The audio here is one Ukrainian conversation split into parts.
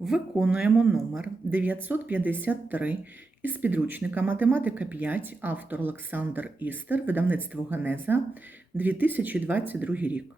Виконуємо номер 953 із підручника Математика 5, автор Олександр Істер, видавництво Генеза, 2022 рік.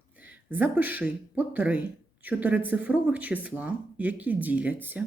Запиши по три чотирицифрових числа, які діляться.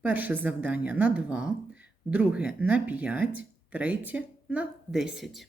Перше завдання на 2, друге на 5, третє на 10.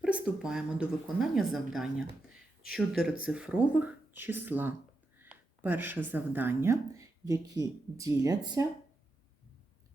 Приступаємо до виконання завдання чотирицифрових числа. Перше завдання, які діляться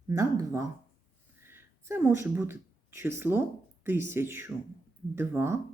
на 2. Це може бути число 1002,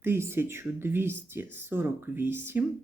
1248,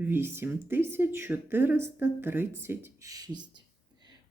8436.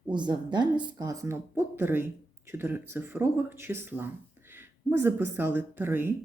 У завданні сказано по 3 чотирицифрових числа. Ми записали 3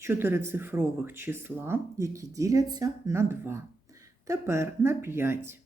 чотирицифрових числа, які діляться на 2. Тепер на 5.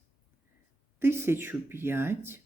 1005,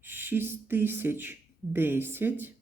6010,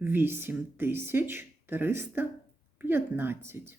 8315.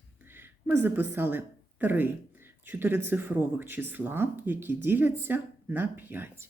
Ми записали 3 чотирицифрових числа, які діляться на 5.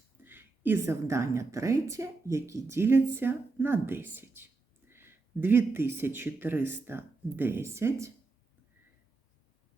І завдання третє, які діляться на 10. 2310,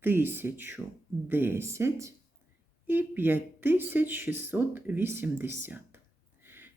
1010 і 5680.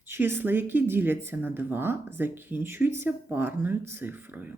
Числа, які діляться на 2, закінчуються парною цифрою.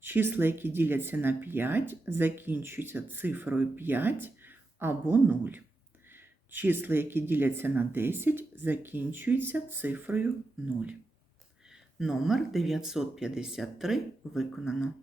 Числа, які діляться на 5, закінчуються цифрою 5 або 0. Числа, які діляться на 10, закінчуються цифрою 0. Номер 953 виконано.